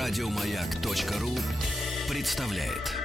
Радиомаяк.ру представляет.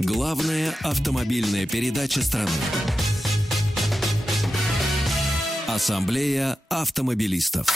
Главная автомобильная передача страны. Ассамблея автомобилистов.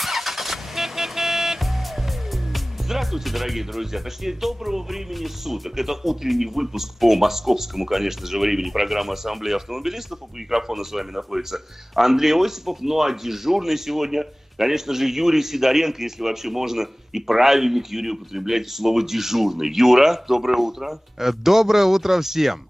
Здравствуйте, дорогие друзья. Точнее, доброго времени суток. Это утренний выпуск по московскому, конечно же, времени программы Ассамблеи автомобилистов. У микрофона с вами находится Андрей Осипов. Ну а дежурный сегодня, конечно же, Юрий Сидоренко, если вообще можно и правильник Юрий употреблять слово дежурный. Юра, доброе утро. Э, Доброе утро всем.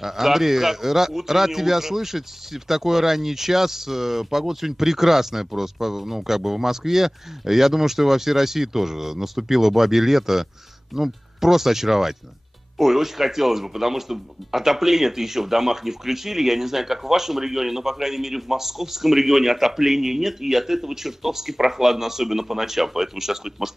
А, Как- Андрей, как ра- утреннее рад тебя утро? слышать в такой ранний час. Э, Погода сегодня прекрасная просто, ну, как бы в Москве. Я думаю, что и во всей России тоже. Наступило бабье лето. Ну, просто очаровательно. Ой, очень хотелось бы, потому что отопление-то еще в домах не включили. Я не знаю, как в вашем регионе, но, по крайней мере, в московском регионе отопления нет, и от этого чертовски прохладно, особенно по ночам. Поэтому сейчас хоть, может,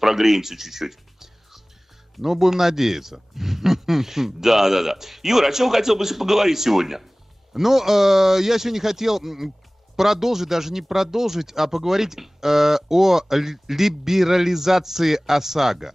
прогреемся чуть-чуть. Ну, будем надеяться. Да, да, да. Юра, о чем хотел бы поговорить сегодня? Ну, э, я сегодня хотел продолжить, даже не продолжить, а поговорить э, о ли- либерализации ОСАГО.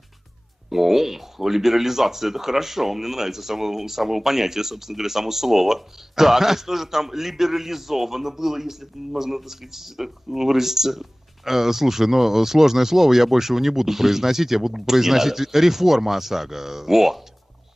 О, либерализация, это хорошо. Мне нравится само, само понятие, собственно говоря, само слово. Так, что же там либерализовано было, если можно, так сказать, так выразиться? Э, Слушай, ну, сложное слово, я больше его не буду произносить, я буду произносить реформа ОСАГО. Во,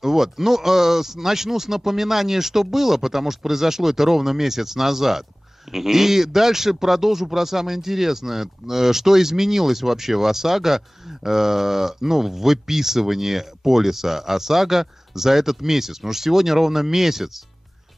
Вот, ну, э, начну с напоминания, что было, потому что произошло это ровно месяц назад. И дальше продолжу про самое интересное. Э, Что изменилось вообще в ОСАГО, э, ну, в выписывании полиса ОСАГО за этот месяц? Потому что сегодня ровно месяц,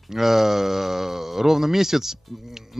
э, ровно месяц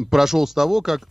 прошел с того, как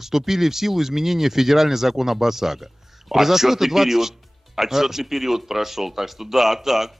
вступили в силу изменения в федеральный закон об ОСАГО. Произошло это Отчетный 20 период. Отчетный период прошел, так что да, так.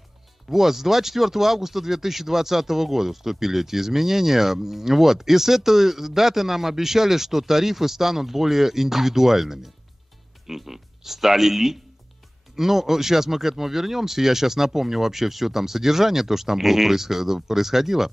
Вот, с 24 августа 2020 года вступили эти изменения. Вот. И с этой даты нам обещали, что тарифы станут более индивидуальными. Стали ли? Ну, сейчас мы к этому вернемся. Я сейчас напомню вообще все там содержание, то, что там было происход- происходило.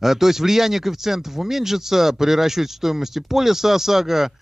Э, То есть влияние коэффициентов уменьшится, при расчете стоимости полиса ОСАГО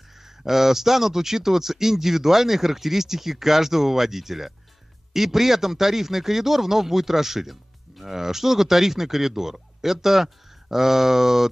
э, станут учитываться индивидуальные характеристики каждого водителя. И при этом тарифный коридор вновь будет расширен. Э, Что такое тарифный коридор? Это э,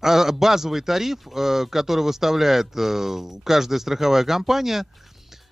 а- базовый тариф, э, который выставляет э, каждая страховая компания,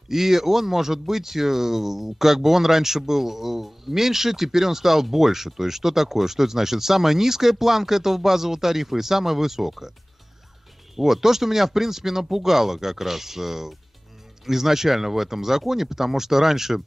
и он может быть, как бы он раньше был меньше, теперь он стал больше. То есть что такое? Что это значит? Самая низкая планка этого базового тарифа и самая высокая. Вот. То, что меня, в принципе, напугало как раз изначально в этом законе, потому что раньше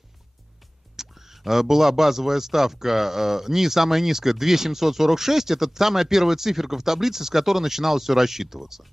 была базовая ставка, э, не самая низкая, 2746, это самая первая циферка в таблице, с которой начиналось все рассчитываться.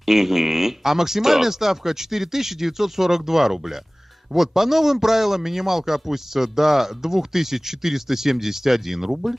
А максимальная Так. ставка 4942 рубля. Вот, по новым правилам минималка опустится до 2471 рубль,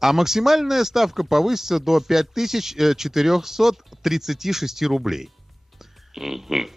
а максимальная ставка повысится до 5436 рублей.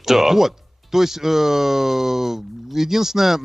Так. Вот. То есть, э, единственное,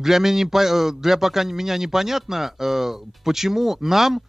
для меня, не э, для пока меня непонятно, э, почему нам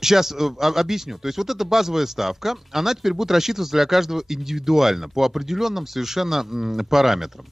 Сейчас объясню. То есть вот эта базовая ставка, она теперь будет рассчитываться для каждого индивидуально, по определенным совершенно параметрам.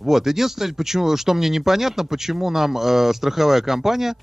Вот. Единственное, почему, что мне непонятно, почему нам э, страховая компания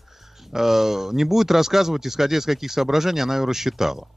э, не будет рассказывать, исходя из каких соображений она ее рассчитала.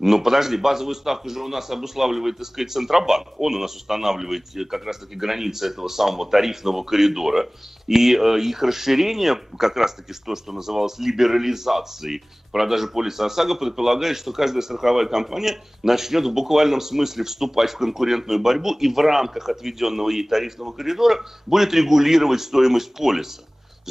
Ну, подожди, базовую ставку же у нас обуславливает, так сказать, Центробанк. Он у нас устанавливает э, как раз-таки границы этого самого тарифного коридора. И э, их расширение, как раз-таки то, что называлось либерализацией продажи полиса ОСАГО, предполагает, что каждая страховая компания начнет в буквальном смысле вступать в конкурентную борьбу и в рамках отведенного ей тарифного коридора будет регулировать стоимость полиса. В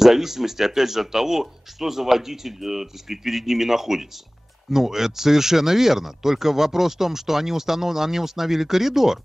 зависимости, опять же, от того, что за водитель, э, так сказать, перед ними находится. Ну, это совершенно верно. Только вопрос в том, что они, установ... они установили коридор.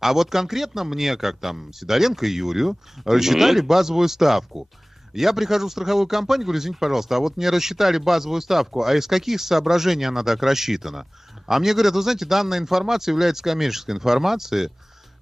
А вот конкретно мне, как там Сидоренко и Юрию, рассчитали базовую ставку. Я прихожу в страховую компанию, говорю, извините, пожалуйста, а вот мне рассчитали базовую ставку, а из каких соображений она так рассчитана? А мне говорят, вы знаете, данная информация является коммерческой информацией,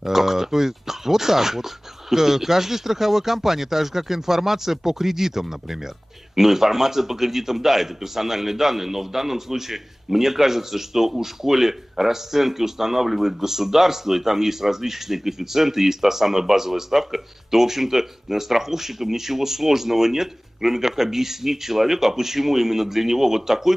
Э, то есть вот так вот. Каждой страховой компании, так же как и информация по кредитам, например. Ну, информация по кредитам, да, это персональные данные, но в данном случае мне кажется, что у школе расценки устанавливает государство, и там есть различные коэффициенты, есть та самая базовая ставка, то, в общем-то, страховщикам ничего сложного нет, кроме как объяснить человеку, а почему именно для него вот такой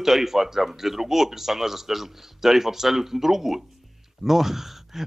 тариф, а для другого персонажа, скажем, тариф абсолютно другой. Ну,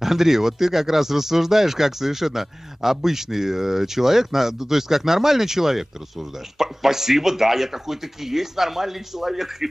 Андрей, вот ты как раз рассуждаешь как совершенно обычный э, человек, на, то есть как нормальный человек ты рассуждаешь. Спасибо, да, я такой-таки есть нормальный человек.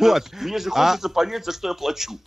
Вот. Мне же а хочется понять, за что я плачу.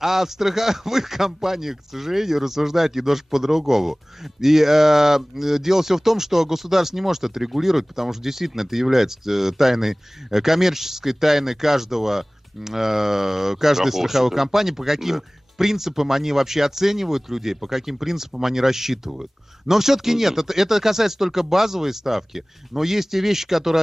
А в страховых компаниях, к сожалению, рассуждать немножко по-другому. И э, дело все в том, что государство не может это регулировать, потому что действительно это является э, тайной, э, коммерческой тайной каждого э, каждой страховой компании, по каким да принципам они вообще оценивают людей, по каким принципам они рассчитывают. Но все-таки нет, это, это касается только базовой ставки. Но есть и вещи, которые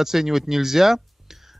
оценивать нельзя.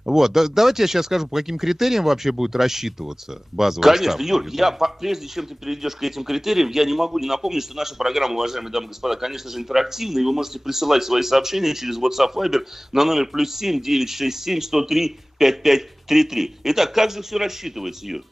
Вот, да, давайте я сейчас скажу, по каким критериям вообще будет рассчитываться базовая Конечно, ставка. Конечно, Юр, я, прежде чем ты перейдешь к этим критериям, я не могу не напомнить, что наша программа, уважаемые дамы и господа, конечно же, интерактивная, и вы можете присылать свои сообщения через WhatsApp Viber на номер плюс семь девять шесть семь сто три пять пять три три. Итак, как же все рассчитывается, Юр?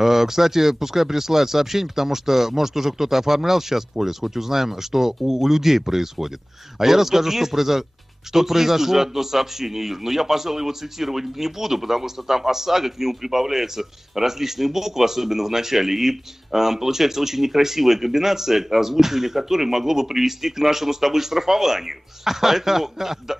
Э, кстати, пускай присылают сообщение, потому что, может, уже кто-то оформлял сейчас полис, хоть узнаем, что у, у людей происходит. А ну, я расскажу, что произошло. Что Тут произошло? есть уже одно сообщение, Ир, но я, пожалуй, его цитировать не буду, потому что там ОСАГО, к нему прибавляются различные буквы, особенно в начале, и э, получается очень некрасивая комбинация, озвучивание которой могло бы привести к нашему с тобой штрафованию. Поэтому, да,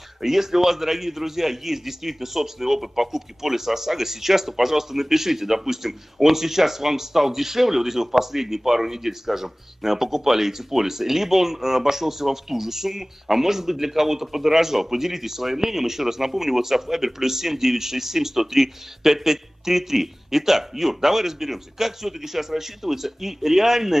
если у вас, дорогие друзья, есть действительно собственный опыт покупки полиса ОСАГО сейчас, то, пожалуйста, напишите, допустим, он сейчас вам стал дешевле, вот если вы в последние пару недель, скажем, э, покупали эти полисы, либо он э, обошелся вам в ту же сумму, а может быть для кого-то подорожал. Поделитесь своим мнением. Еще раз напомню, WhatsApp Viber плюс 7 967 103 5533. Итак, Юр, давай разберемся. Как все-таки сейчас рассчитывается и реально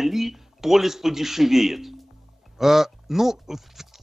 ли полис подешевеет? А, ну,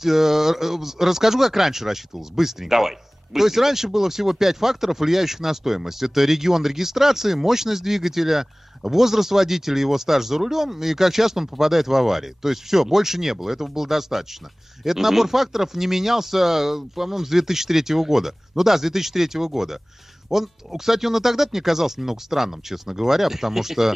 э, расскажу, как раньше рассчитывалось, быстренько. Давай. То есть раньше было всего пять факторов, влияющих на стоимость. Это регион регистрации, мощность двигателя, возраст водителя, его стаж за рулем и как часто он попадает в аварии. То есть все, больше не было, этого было достаточно. Этот угу. набор факторов не менялся, по-моему, с 2003 года. Ну да, с 2003 года. Он, кстати, он и тогда мне казался немного странным, честно говоря, потому что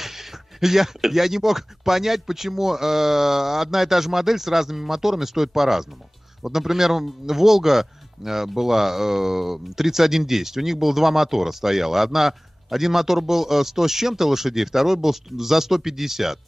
я, я не мог понять, почему э, одна и та же модель с разными моторами стоит по-разному. Вот, например, Волга Э, была э, 3110. У них было два мотора стояло. Одна, один мотор был 100 э, с чем-то лошадей, второй был за 150.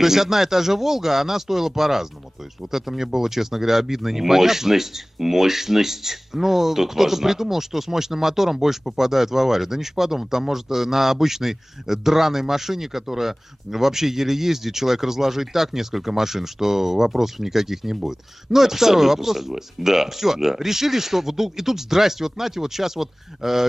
То есть одна и та же Волга, она стоила по-разному. То есть вот это мне было, честно говоря, обидно непонятно. Мощность, мощность. Ну, кто-то придумал, что с мощным мотором больше попадают в аварию. Да ничего подобного. Там может э, на обычной э, драной машине, которая вообще еле ездит, человек разложить так несколько машин, что вопросов никаких не будет. Ну, это Абсолютно второй вопрос. Согласен. Да, Все, да. решили, что... И тут здрасте, вот знаете, вот сейчас вот э,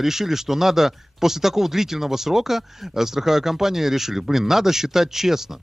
решили, что надо... После такого длительного срока э, страховая компания решили, блин, надо считать честно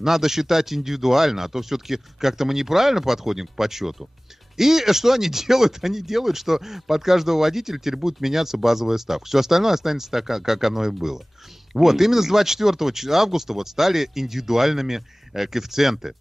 надо считать индивидуально, а то все-таки как-то мы неправильно подходим к подсчету. И что они делают? Они делают, что под каждого водителя теперь будет меняться базовая ставка. Все остальное останется так, как оно и было. Вот, именно с 24 августа вот стали индивидуальными э, коэффициенты.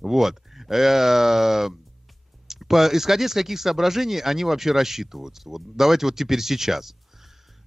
Вот. Э, по, исходя из каких соображений они вообще рассчитываются? Вот, давайте вот теперь сейчас.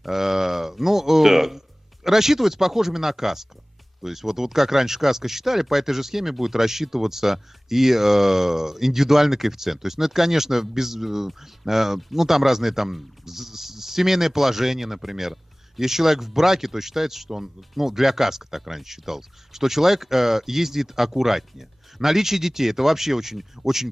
Э, ну, э, рассчитываются похожими на каско. То есть вот, вот как раньше каска считали, по этой же схеме будет рассчитываться и э, индивидуальный коэффициент. То есть, ну это, конечно, без, э, ну там разные там семейное положение, например. Если человек в браке, то считается, что он, ну для каска так раньше считалось, что человек э, ездит аккуратнее. Наличие детей это вообще очень, очень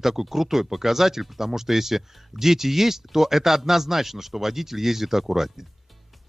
такой крутой показатель, потому что если дети есть, то это однозначно, что водитель ездит аккуратнее.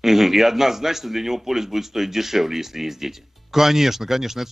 И однозначно для него полис будет стоить дешевле, если есть дети. Конечно, конечно, это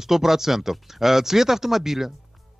сто процентов. Э, цвет автомобиля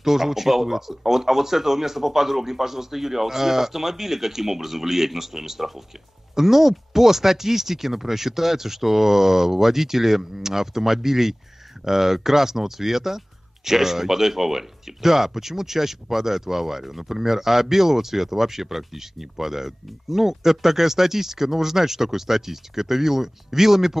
тоже а, учитывается. А, а, вот, а вот с этого места поподробнее, пожалуйста, Юрий, а вот цвет а, автомобиля каким образом влияет на стоимость страховки? Ну, по статистике, например, считается, что водители автомобилей э, красного цвета Чаще а, попадают в аварию. Типа. Да, почему чаще попадают в аварию. Например, а белого цвета вообще практически не попадают. Ну, это такая статистика, ну, вы же знаете, что такое статистика. Это вилы, вилами по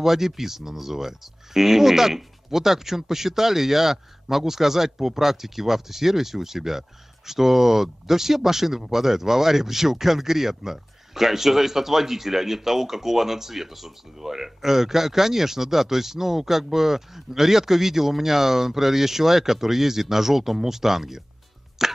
воде писано называется. Mm-hmm. Ну, так, вот так почему-то посчитали, я могу сказать по практике в автосервисе у себя, что да все машины попадают в аварии, причем конкретно. Все зависит от водителя, а не от того, какого она цвета, собственно говоря. Э, конечно, да. То есть, ну, как бы редко видел у меня, например, есть человек, который ездит на желтом мустанге.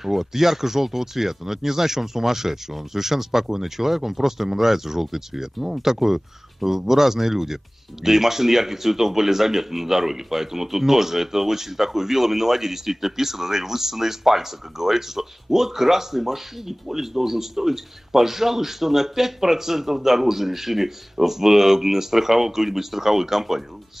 Вот, ярко-желтого цвета. Но это не значит, что он сумасшедший. Он совершенно спокойный человек, он просто ему нравится желтый цвет. Ну, такой разные люди. Да и машины ярких цветов были заметны на дороге, поэтому тут ну, тоже это очень такой вилами на воде действительно писано, знаете, высосано из пальца, как говорится, что вот красной машине полис должен стоить, пожалуй, что на 5% дороже решили в страховой, какой-нибудь страховой компании. Ну, с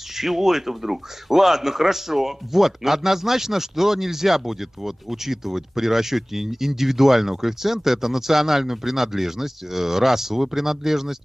чего это вдруг? Ладно, хорошо. Вот, ну, однозначно, что нельзя будет вот учитывать при расчете индивидуального коэффициента, это национальную принадлежность, э, расовую принадлежность,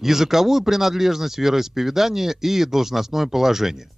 языковую принадлежность, вероисповедание и должностное положение.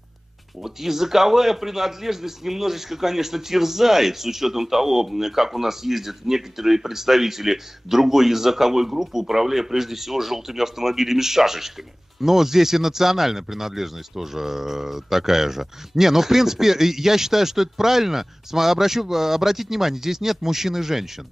Вот языковая принадлежность немножечко, конечно, терзает с учетом того, как у нас ездят некоторые представители другой языковой группы, управляя прежде всего желтыми автомобилями с шашечками. Ну, здесь и национальная принадлежность тоже э, такая же. Не, ну, в принципе, я считаю, что это правильно. Обращу, обратите внимание, здесь нет мужчин и женщин.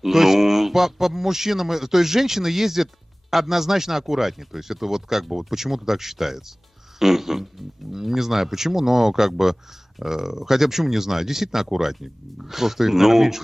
То ну... есть по, по мужчинам, то есть женщины ездят однозначно аккуратнее. То есть это вот как бы вот почему-то так считается. Не знаю почему, но как бы... Э, хотя почему не знаю, действительно аккуратнее. Просто их, ну, меньше.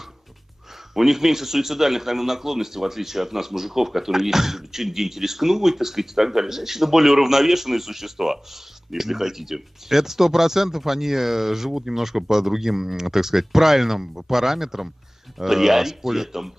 У них меньше суицидальных, наверное, наклонностей, в отличие от нас, мужиков, которые есть что-нибудь рискнуть, так сказать, и так далее. Женщины более уравновешенные существа, если хотите. Это сто процентов, они э, живут немножко по другим, так сказать, правильным параметрам. Э, приоритетам.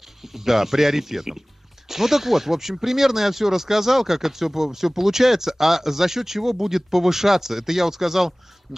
Да, приоритетам. Ну так вот, в общем, примерно я все рассказал, как это все, все получается, а за счет чего будет повышаться, это я вот сказал,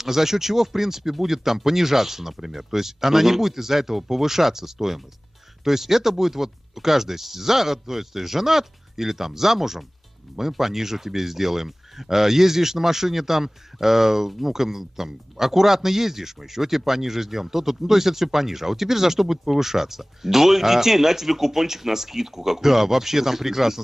за счет чего, в принципе, будет там понижаться, например. То есть она угу. не будет из-за этого повышаться стоимость. То есть это будет вот каждый за, то есть женат или там замужем, мы пониже тебе сделаем. Э, ездишь на машине там, э, ну, там, аккуратно ездишь, мы еще тебе пониже сделаем. То, то, ну, то есть это все пониже. А вот теперь за что будет повышаться? Двое а, детей, на тебе купончик на скидку какой-то. Да, вообще там прекрасно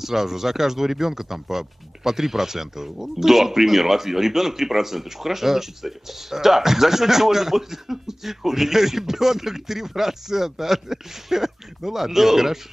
сразу же. За каждого ребенка там по, по 3%. Ну, да, есть, к примеру, отлично. Ребенок 3%. Что хорошо а, звучит, кстати. А, так, за счет чего же будет Ребенок 3%. Ну ладно, ну, хорошо.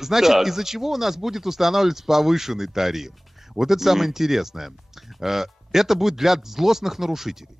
Значит, из-за чего у нас будет устанавливаться повышенный тариф? Вот это самое интересное. Э, это будет для злостных нарушителей.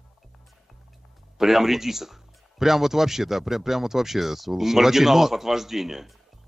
Прям редисок. Прям вот вообще, да, прям, прям вот вообще. Маргиналов но, от вождения.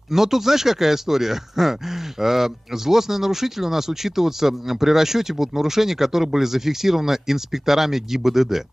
Но тут знаешь, какая история? Э, злостные нарушители у нас учитываются при расчете будут нарушения, которые были зафиксированы инспекторами ГИБДД.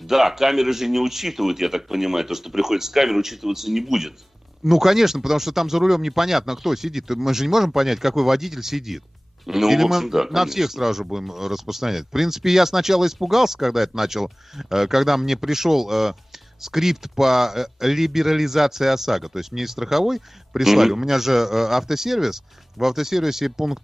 Да, камеры же не учитывают, я так понимаю. То, что приходит с камеры, учитываться не будет. Ну, конечно, потому что там за рулем непонятно, кто сидит. Мы же не можем понять, какой водитель сидит. Ну, Или мы да, на всех сразу будем распространять? В принципе, я сначала испугался, когда это начал, э, когда мне пришел э, скрипт по э, либерализации ОСАГО. То есть мне из страховой прислали. Mm-hmm. У меня же автосервис. В автосервисе пункт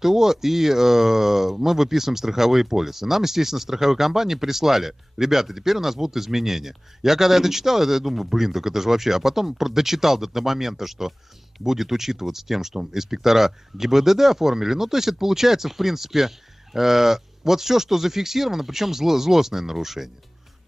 ТО, и э, мы выписываем страховые полисы. Нам, естественно, страховые компании прислали. Ребята, теперь у нас будут изменения. Я когда mm-hmm. это читал, я думаю, блин, так это же вообще... А потом дочитал до, до момента, что будет учитываться тем, что инспектора ГИБДД оформили. Ну, то есть это получается, в принципе, э, вот все, что зафиксировано, причем зло, злостное нарушение.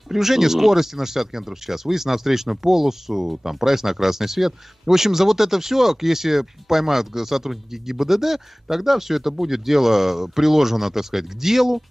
Превышение угу. скорости на 60 км в час, выезд на встречную полосу, там, прайс на красный свет. В общем, за вот это все, если поймают сотрудники ГИБДД, тогда все это будет дело приложено, так сказать, к делу,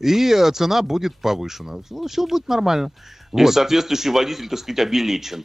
и цена будет повышена. Ну, все будет нормально. И вот. соответствующий водитель, так сказать, обелечен.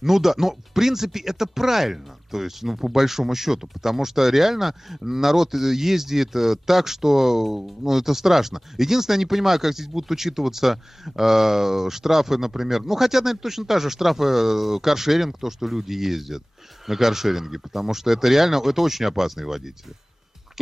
Ну да, но в принципе это правильно, то есть, ну, по большому счету, потому что реально народ э, ездит э, так, что, ну, это страшно. Единственное, я не понимаю, как здесь будут учитываться э, штрафы, например, ну, хотя, наверное, точно так же штрафы э, каршеринг, то, что люди ездят на каршеринге, потому что это реально, это очень опасные водители.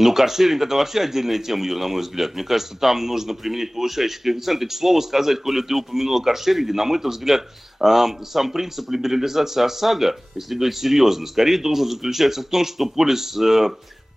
Ну, каршеринг это вообще отдельная тема, Юр, на мой взгляд. Мне кажется, там нужно применять повышающий коэффициент. И, к слову сказать, коли ты упомянул каршеринге, на мой взгляд, сам принцип либерализации ОСАГО, если говорить серьезно, скорее должен заключаться в том, что полис э,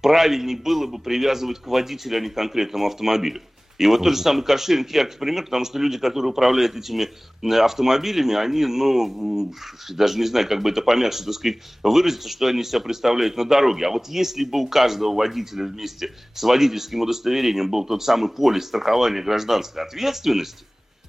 правильнее было бы привязывать к водителю, а не к конкретному автомобилю. И вот тот же самый каршеринг яркий пример, потому что люди, которые управляют этими автомобилями, они, ну, даже не знаю, как бы это помягче, так сказать, выразиться, что они себя представляют на дороге. А вот если бы у каждого водителя вместе с водительским удостоверением был тот самый полис страхования гражданской ответственности,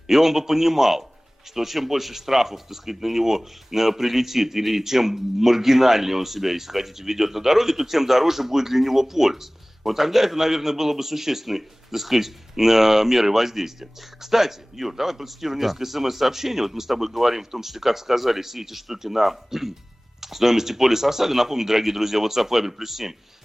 и он бы понимал, что чем больше штрафов, так сказать, на него э, прилетит, или чем маргинальнее он себя, если хотите, ведет на дороге, то тем дороже будет для него полис. Вот тогда это, наверное, было бы существенной, так сказать, э, мерой воздействия. Кстати, Юр, давай процитируем да. несколько смс-сообщений. Вот мы с тобой говорим, в том числе, как сказали, все эти штуки на стоимости полиса ОСАГО. Напомню, дорогие друзья, WhatsApp Viber плюс 7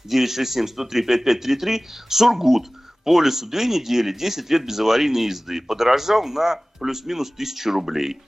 967 103 5533. Сургут по лесу две недели, 10 лет без аварийной езды. Подорожал на плюс-минус тысячу рублей.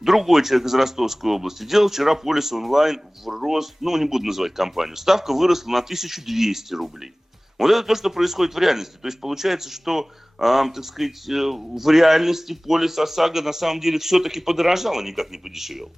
Другой человек из Ростовской области делал вчера полис онлайн в рост, ну, не буду называть компанию, ставка выросла на 1200 рублей. Вот это то, что происходит в реальности. То есть получается, что, э, так сказать, э, в реальности полис ОСАГО на самом деле все-таки подорожал, а никак не подешевел.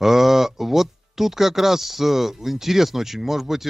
А, вот тут как раз э, интересно очень. Может быть,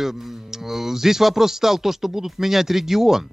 здесь вопрос стал то, что будут менять регион.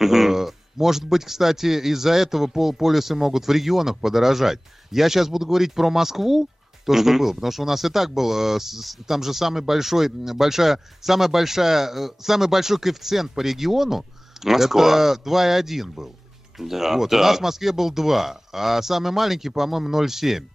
Угу. Может быть, кстати, из-за этого полисы могут в регионах подорожать. Я сейчас буду говорить про Москву, то, что было, потому что у нас и так был, э, там же самый большой, большая, самая большая, э, самый большой коэффициент по региону, Москва. это 2,1 был. Да, вот, так. у нас в Москве был 2, а самый маленький, по-моему, 0,7.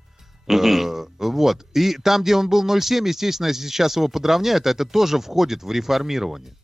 Угу. Вот. И там, где он был 0,7, естественно, сейчас его подровняют, это тоже входит в реформирование.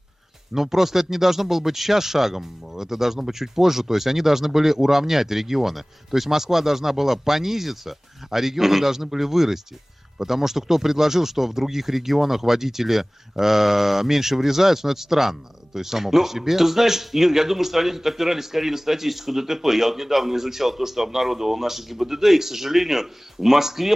Ну, просто это не должно было быть сейчас шагом, это должно быть чуть позже. То есть они должны были уравнять регионы. То есть Москва должна была понизиться, а регионы должны были вырасти. Потому что кто предложил, что в других регионах водители э, меньше врезаются, ну это странно. То есть само ну, по себе. Ты знаешь, Юр, я думаю, что они тут опирались скорее на статистику ДТП. Я вот недавно изучал то, что обнародовал наша ГИБДД, и, к сожалению, в Москве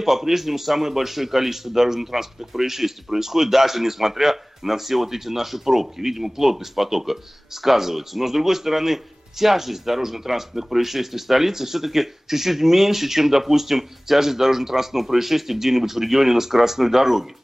по-прежнему самое большое количество дорожно-транспортных происшествий происходит, даже несмотря на все вот эти наши пробки. Видимо, плотность потока сказывается. Но, с другой стороны, тяжесть дорожно-транспортных происшествий в столице все-таки чуть-чуть меньше, чем, допустим, тяжесть дорожно-транспортного происшествия где-нибудь в регионе на скоростной дороге.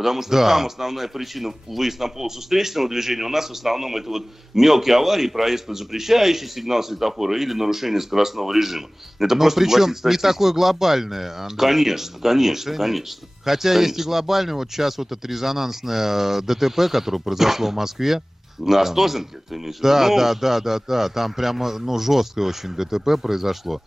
Потому что да. там основная причина выезд на полосу встречного движения. У нас в основном это вот мелкие аварии, проезд под запрещающий сигнал светофора или нарушение скоростного режима. Это Но причем не такое глобальное, Андрей. Конечно, конечно, конечно. Хотя конечно. есть и глобальное. Вот сейчас вот это резонансное э, ДТП, которое произошло в Москве. На Остоженке, ты имеешь в виду? Да, ну... да, да, да, да. Там прямо, ну, жесткое очень ДТП произошло.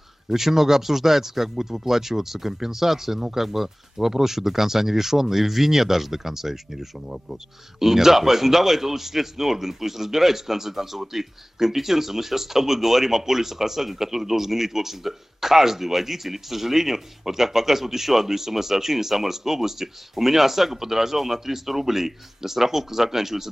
Очень много обсуждается, как будет выплачиваться компенсации. Ну, как бы вопрос еще до конца не решен. И в вине даже до конца еще не решен вопрос. Да, поэтому давай это лучше следственный орган. Пусть разбирается, в конце концов, вот их компетенция. Мы сейчас с тобой говорим о полисах ОСАГО, который должен иметь, в общем-то, каждый водитель. И, к сожалению, вот как показывает еще одно смс-сообщение Самарской области, у меня ОСАГО подорожал на 300 рублей. Страховка заканчивается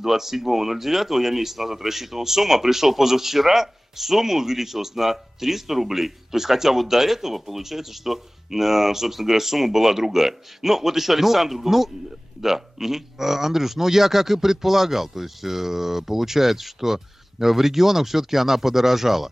27.09. Я месяц назад рассчитывал сумму, а пришел позавчера, сумма увеличилась на 300 рублей. То есть, хотя вот до этого получается, что, э, собственно говоря, сумма была другая. Ну, вот еще Александр... Ну, ну да. Угу. Андрюш, ну я как и предполагал. То есть, э, получается, что в регионах все-таки она подорожала.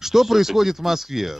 Что Все происходит в Москве,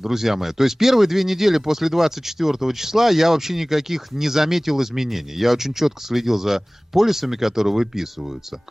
друзья мои? То есть первые две недели после 24 числа я вообще никаких не заметил изменений. Я очень четко следил за полисами, которые выписываются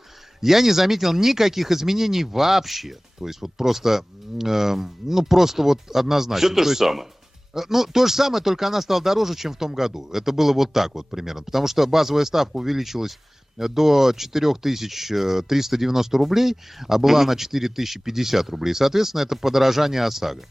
я не заметил никаких изменений вообще. То есть вот просто, э, ну просто вот однозначно. Все то, то же самое. Э, ну, то же самое, только она стала дороже, чем в том году. Это было вот так вот примерно. Потому что базовая ставка увеличилась до 4390 рублей, а была mm-hmm. на 4050 рублей. Соответственно, это подорожание ОСАГО.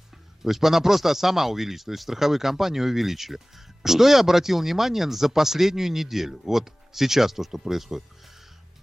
То есть она просто сама увеличилась. То есть страховые компании увеличили. Что я обратил внимание за последнюю неделю? Вот сейчас то, что происходит.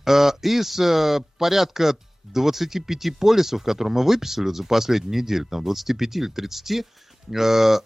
Э, из э, порядка 25 полисов, которые мы выписали за последнюю неделю, там 25 или 30, э,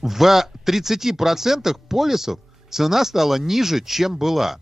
в 30% полисов цена стала ниже, чем была.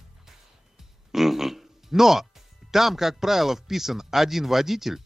Но там, как правило, вписан один водитель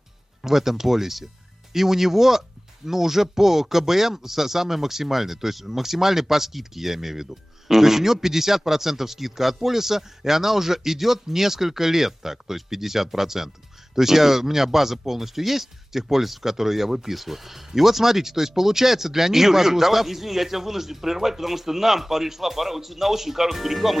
в этом полисе, и у него, ну, уже по КБМ самый максимальный, то есть максимальный по скидке, я имею в виду. Mm-hmm. То есть у него 50% скидка от полиса, и она уже идет несколько лет так, то есть 50%. То есть я, у меня база полностью есть, тех полисов, которые я выписываю. И вот смотрите, то есть получается для них Юр, Юр, давай, став... извини, я тебя вынужден прервать, потому что нам пришла пора уйти на очень короткую рекламу,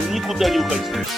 никуда не уходить.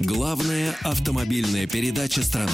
Главная автомобильная передача страны.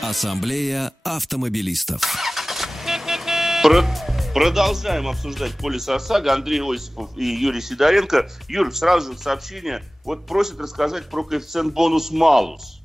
Ассамблея автомобилистов. Про- Продолжаем обсуждать полис ОСАГО. Андрей Осипов и Юрий Сидоренко. Юр, сразу же сообщение. Вот просит рассказать про коэффициент бонус-малус.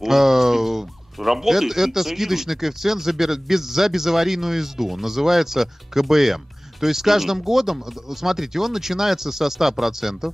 Э, Работает, Это, это скидочный коэффициент за, без, за безаварийную езду. Он называется КБМ. То есть с каждым годом, э, смотрите, он начинается со 100%,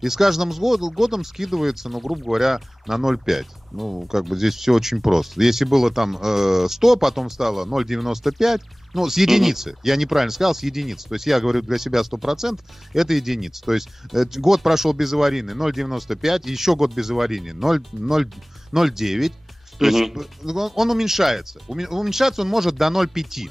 и с каждым годом скидывается, ну, грубо говоря, на 0,5. Ну, как бы здесь все очень просто. Если было там э, 100, потом стало 0,95, ну, с единицы. Я неправильно сказал, с единицы. То есть я говорю для себя 100%, это единица. То есть э, год прошел безаварийный 0,95, еще год безаварийный 0, 0, 0,9. То есть он, он уменьшается. Уме- Уменьшаться он может до 0,5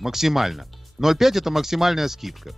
максимально. 0,5 это максимальная скидка.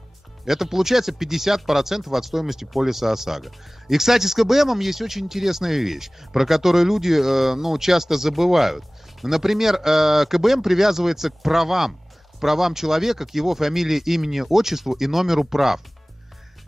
Это получается 50% от стоимости полиса ОСАГО. И, кстати, с КБМом есть очень интересная вещь, про которую люди э, ну, часто забывают. Например, э, КБМ привязывается к правам, к правам человека, к его фамилии, имени, отчеству и номеру прав.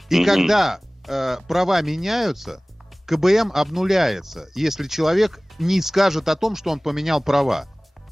И Мгм. когда э, права меняются, КБМ обнуляется, если человек не скажет о том, что он поменял права.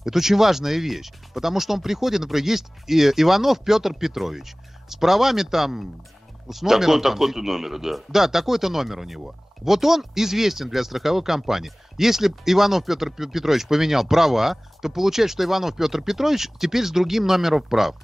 Это очень важная вещь, потому что он приходит, например, есть и- Иванов Петр Петрович с правами там, с номером... Такой, такой-то номер, да. да, такой-то номер у него. Вот он известен для страховой компании. Если Иванов Петр Петрович поменял права, то получается, что Иванов Петр Петрович теперь с другим номером прав.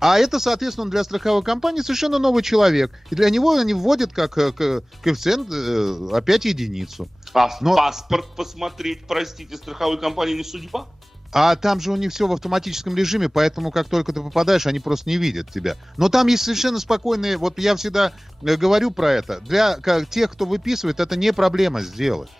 А это, соответственно, для страховой компании совершенно новый человек. И для него они вводят как э, ко- коэффициент э, опять единицу. А Но- паспорт посмотреть, простите, страховой компании не судьба? А там же у них все в автоматическом режиме, поэтому как только ты попадаешь, они просто не видят тебя. Но там есть совершенно спокойные, вот я всегда э, говорю про это, для как, тех, кто выписывает, это не проблема сделать.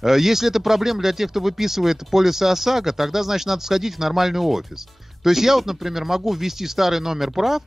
Э, Если это проблема для тех, кто выписывает полисы ОСАГО, тогда, значит, надо сходить в нормальный офис. То есть я вот, например, могу ввести старый номер прав,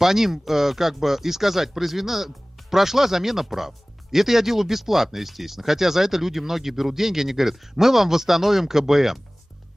по ним э, как бы и сказать, произведена, прошла замена прав. И это я делаю бесплатно, естественно. Хотя за это люди многие берут деньги, они говорят, мы вам восстановим КБМ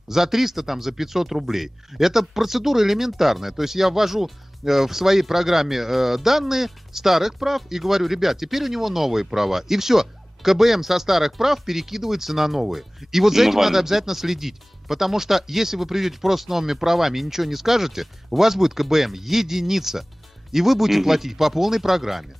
за 300, там, за 500 рублей. Это процедура элементарная. То есть я ввожу э, в своей программе э, данные старых прав и говорю, ребят, теперь у него новые права. И все, КБМ со старых прав перекидывается на новые. И вот за Ну, этим надо понятно. обязательно следить. Потому что если вы придете просто с новыми правами и ничего не скажете, у вас будет КБМ единица. И вы будете Мгм. платить по полной программе.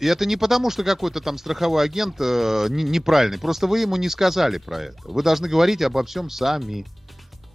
И это не потому, что какой-то там страховой агент э, не- неправильный. Просто вы ему не сказали про это. Вы должны говорить обо всем сами.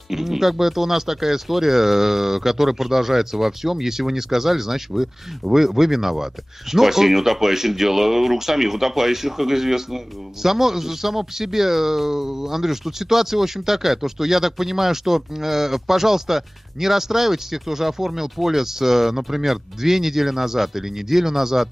Ну, как бы это у нас такая история, э, которая продолжается во всем. Если вы не сказали, значит, вы, вы, вы виноваты. Ну, Спасение утопающих дело рук самих утопающих, как известно. Само, само по себе, э, Андрюш, тут ситуация, в общем, такая. То, что я так понимаю, что, э, пожалуйста, не расстраивайтесь, те, кто уже оформил полис, э, например, две недели назад или неделю назад.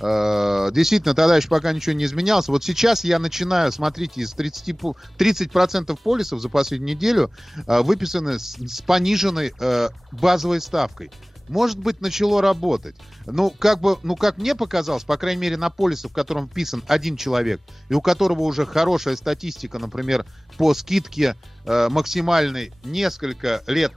Э, действительно, тогда еще пока ничего не изменялось. Вот сейчас я начинаю, смотрите, из 30, пу- 30% полисов за последнюю неделю э, выписаны с, с пониженной э, базовой ставкой. Может быть, начало работать. Ну, как бы, ну, как мне показалось, по крайней мере, на полисе, в котором вписан один человек, и у которого уже хорошая статистика, например, по скидке э, максимальной несколько лет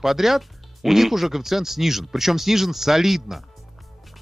подряд, у них уже коэффициент снижен. Причем снижен солидно.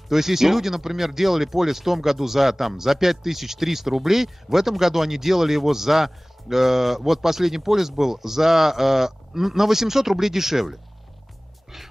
То есть, если Ну. люди, например, делали полис в том году за, там, за 5300 рублей, в этом году они делали его за... э, вот последний полис был за... э, на 800 рублей дешевле.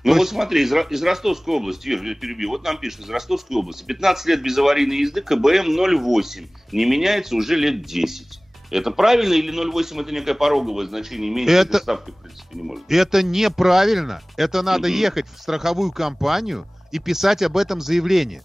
Ну То вот есть- смотри, из, из Ростовской области, Юр, я перебью, вот нам пишут, из Ростовской области, 15 лет без аварийной езды, КБМ 0,8, не меняется уже лет 10. Это правильно или 0,8 это некое пороговое значение, меньше Это- ставки, в принципе, не может быть? Это неправильно. Это надо Мгм. ехать в страховую компанию и писать об этом заявление.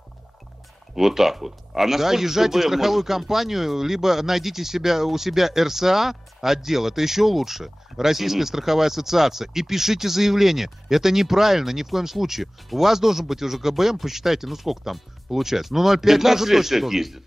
Вот так вот. А Да, езжайте в КБМ страховую может- компанию, либо найдите себя, у себя РСА отдел, это еще лучше, Российская Мгм. страховая ассоциация, и пишите заявление. Это неправильно, ни в коем случае. У вас должен быть уже ГБМ, посчитайте, ну сколько там получается. Ну 0,5 15 тоже лет человек ездит.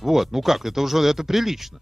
Вот, ну как, это уже это прилично.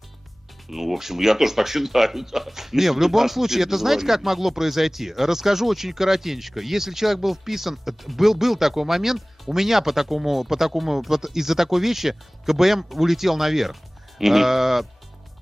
Ну, в общем, я тоже так считаю. да. Не, в любом 15 случае, это знаете, как могло произойти? Расскажу очень коротенько. Если человек был вписан, э, был, был такой момент, у меня по такому, по такому, из-за такой вещи КБМ улетел наверх. Э,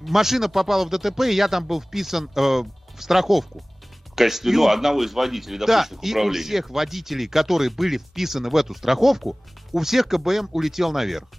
машина попала в ДТП, и я там был вписан э, в страховку. В качестве и ну, одного из водителей Да, допущенных и у управления. всех водителей, которые были вписаны в эту страховку, у всех КБМ улетел наверх.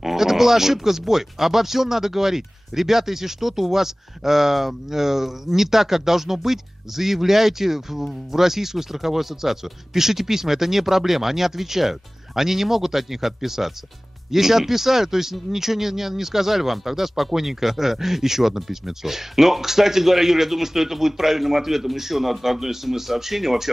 Это была ошибка, сбой. Обо всем надо говорить. Ребята, если что-то у вас э, э, не так, как должно быть, заявляйте в, в Российскую страховую ассоциацию. Пишите письма, это не проблема. Они отвечают. Они не могут от них отписаться. Если отписали, то есть ничего не, не, не сказали вам, тогда спокойненько еще одно письмецо. Ну, кстати говоря, Юрий, я думаю, что это будет правильным ответом еще на одно смс-сообщение, вообще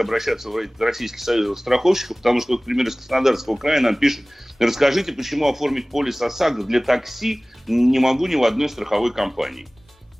обращаться в Российский союз страховщиков, потому что, например, из Краснодарского края нам пишут, расскажите, почему оформить полис ОСАГО для такси не могу ни в одной страховой компании.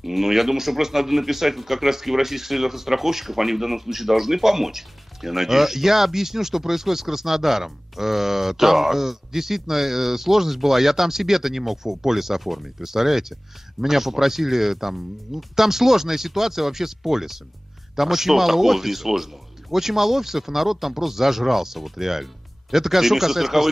Ну, я думаю, что просто надо написать вот как раз-таки в Российский союз страховщиков, они в данном случае должны помочь. Я, надеюсь, э, что... я объясню, что происходит с Краснодаром. Э, там э, действительно сложность была. Я там себе-то не мог полис оформить, представляете? Меня Кошмар. попросили там... Ну, там сложная ситуация вообще с полисами. Там а очень мало офисов. Очень мало офисов, и народ там просто зажрался, вот реально. Это как, что касается страховой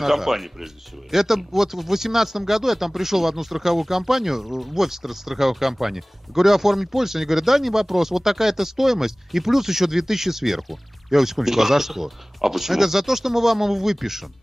компании, прежде всего. Это вот в 2018 году я там пришел в одну страховую компанию, в офис страховых компаний. Говорю, оформить полис. Они говорят, да, не вопрос. Вот такая-то стоимость. И плюс еще 2000 сверху. Я вот секундочку, а за что? А почему? Это за то, что мы вам его выпишем.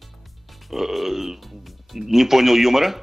Э, не понял юмора?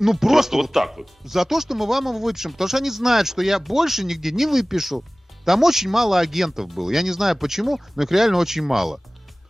Ну, просто, просто вот так вот. За то, что мы вам его выпишем. Потому что они знают, что я больше нигде не выпишу. Там очень мало агентов было. Я не знаю почему, но их реально очень мало.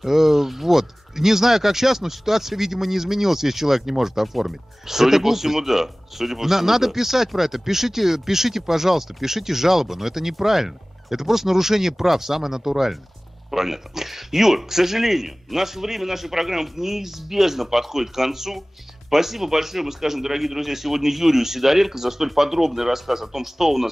Э, вот. Не знаю, как сейчас, но ситуация, видимо, не изменилась, если человек не может оформить. Судя это по всему, да. Судя по всему, надо да. писать про это. Пишите, пишите, пожалуйста, пишите жалобы, но это неправильно. Это просто нарушение прав, самое натуральное. Понятно. Юр, к сожалению, наше время нашей программы неизбежно подходит к концу. Спасибо большое, мы скажем, дорогие друзья, сегодня Юрию Сидоренко за столь подробный рассказ о том, что у нас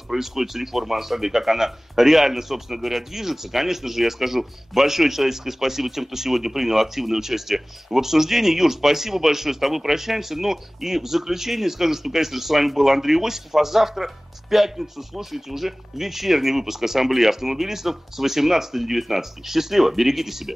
происходит с реформой ОСАГО и как она реально, собственно говоря, движется. Конечно же, я скажу большое человеческое спасибо тем, кто сегодня принял активное участие в обсуждении. Юр, спасибо большое, с тобой прощаемся. Ну и в заключение скажу, что, конечно же, с вами был Андрей Осипов, а завтра в пятницу слушайте уже вечерний выпуск Ассамблеи автомобилистов с 18 до 19. Счастливо, берегите себя.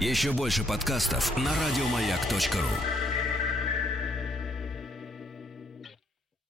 Еще больше подкастов на радиомаяк.ру